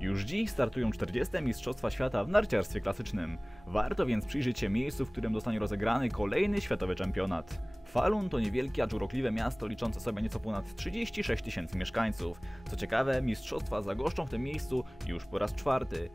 Już dziś startują 40. Mistrzostwa Świata w narciarstwie klasycznym. Warto więc przyjrzeć się miejscu, w którym zostanie rozegrany kolejny światowy czempionat. Falun to niewielkie, acz urokliwe miasto liczące sobie nieco ponad 36 tysięcy mieszkańców. Co ciekawe, mistrzostwa zagoszczą w tym miejscu już po raz czwarty.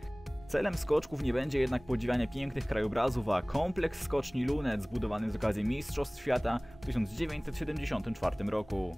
Celem skoczków nie będzie jednak podziwianie pięknych krajobrazów, a kompleks skoczni Lunet zbudowany z okazji Mistrzostw Świata w 1974 roku.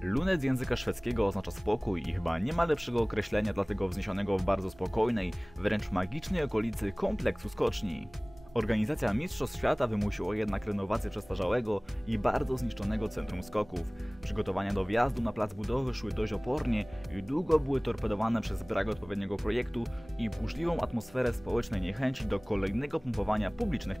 Lunet z języka szwedzkiego oznacza spokój i chyba nie ma lepszego określenia dla tego wzniesionego w bardzo spokojnej, wręcz magicznej okolicy kompleksu skoczni. Organizacja Mistrzostw Świata wymusiła jednak renowację przestarzałego i bardzo zniszczonego centrum skoków. Przygotowania do wjazdu na plac budowy szły dość opornie i długo były torpedowane przez brak odpowiedniego projektu i burzliwą atmosferę społecznej niechęci do kolejnego pompowania publicznych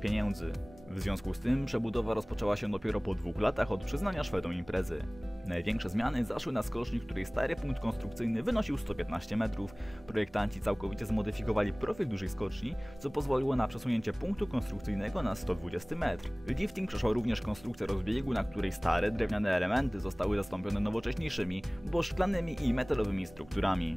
pieniędzy. W związku z tym przebudowa rozpoczęła się dopiero po dwóch latach od przyznania Szwedom imprezy. Największe zmiany zaszły na skoczni, której stary punkt konstrukcyjny wynosił 115 metrów. Projektanci całkowicie zmodyfikowali profil dużej skoczni, co pozwoliło na przesunięcie punktu konstrukcyjnego na 120 metr. Lifting przeszła również konstrukcja rozbiegu, na której stare drewniane elementy zostały zastąpione nowocześniejszymi, bo szklanymi i metalowymi strukturami.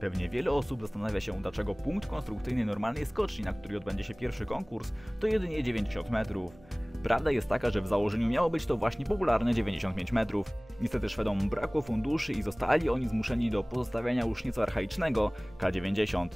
Pewnie wiele osób zastanawia się, dlaczego punkt konstrukcyjny normalnej skoczni, na której odbędzie się pierwszy konkurs, to jedynie 90 metrów. Prawda jest taka, że w założeniu miało być to właśnie popularne 95 metrów. Niestety Szwedom brakło funduszy i zostali oni zmuszeni do pozostawiania już nieco archaicznego K90.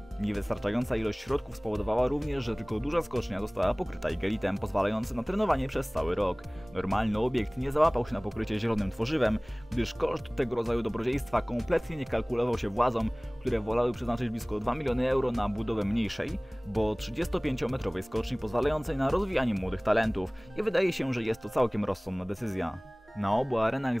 Niewystarczająca ilość środków spowodowała również, że tylko duża skocznia została pokryta igelitem, pozwalającym na trenowanie przez cały rok. Normalny obiekt nie załapał się na pokrycie zielonym tworzywem, gdyż koszt tego rodzaju dobrodziejstwa kompletnie nie kalkulował się władzom, które wolały przeznaczyć blisko 2 miliony euro na budowę mniejszej, bo 35-metrowej skoczni pozwalającej na rozwijanie młodych talentów i wydaje się, że jest to całkiem rozsądna decyzja. Na obu arenach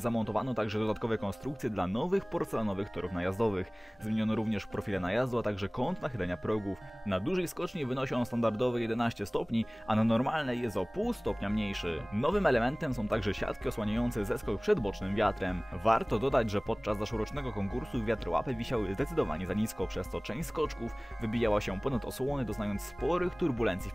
zamontowano także dodatkowe konstrukcje dla nowych porcelanowych torów najazdowych. Zmieniono również profile najazdu, a także kąt nachylenia progów. Na dużej skoczni wynosi on standardowe 11 stopni, a na normalnej jest o pół stopnia mniejszy. Nowym elementem są także siatki osłaniające zeskok przed bocznym wiatrem. Warto dodać, że podczas zeszłorocznego konkursu wiatrołapy wisiały zdecydowanie za nisko, przez co część skoczków wybijała się ponad osłony, doznając sporych turbulencji w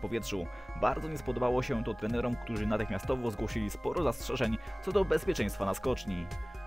powietrzu. Bardzo nie spodobało się to trenerom, którzy natychmiastowo zgłosili sporo zastrzeżeń co do bezpieczeństwa na skoczni.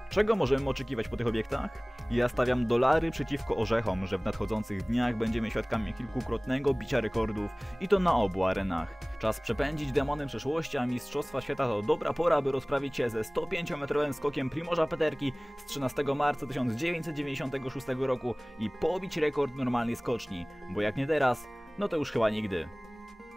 Czego możemy oczekiwać po tych obiektach? Ja stawiam dolary przeciwko orzechom, że w nadchodzących dniach będziemy świadkami kilkukrotnego bicia rekordów i to na obu arenach. Czas przepędzić demonem przeszłości, a Mistrzostwa Świata to dobra pora, by rozprawić się ze 105-metrowym skokiem Primorza Peterki z 13 marca 1996 roku i pobić rekord normalnej skoczni, bo jak nie teraz, no to już chyba nigdy.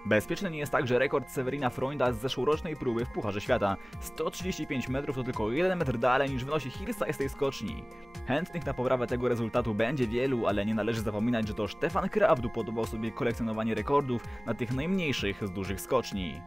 Bezpieczny nie jest także rekord Severina Freunda z zeszłorocznej próby w Pucharze Świata. 135 metrów to tylko 1 metr dalej niż wynosi hillside z tej skoczni. Chętnych na poprawę tego rezultatu będzie wielu, ale nie należy zapominać, że to Stefan Krawdu podobał sobie kolekcjonowanie rekordów na tych najmniejszych z dużych skoczni.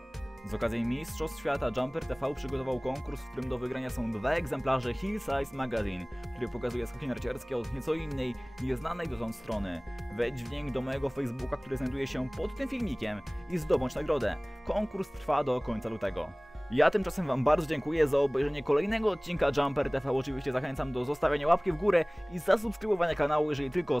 Z okazji Mistrzostw Świata Jumper TV przygotował konkurs, w którym do wygrania są dwa egzemplarze Hill Size Magazine, który pokazuje skoki narciarskie od nieco innej, nieznanej dotąd strony. Wejdź w link do mojego Facebooka, który znajduje się pod tym filmikiem i zdobądź nagrodę. Konkurs trwa do końca lutego. Ja tymczasem Wam bardzo dziękuję za obejrzenie kolejnego odcinka Jumper TV. Oczywiście zachęcam do zostawiania łapki w górę i zasubskrybowania kanału, jeżeli tylko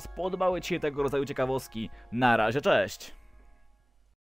spodobały Ci się tego rodzaju ciekawostki. Na razie, cześć!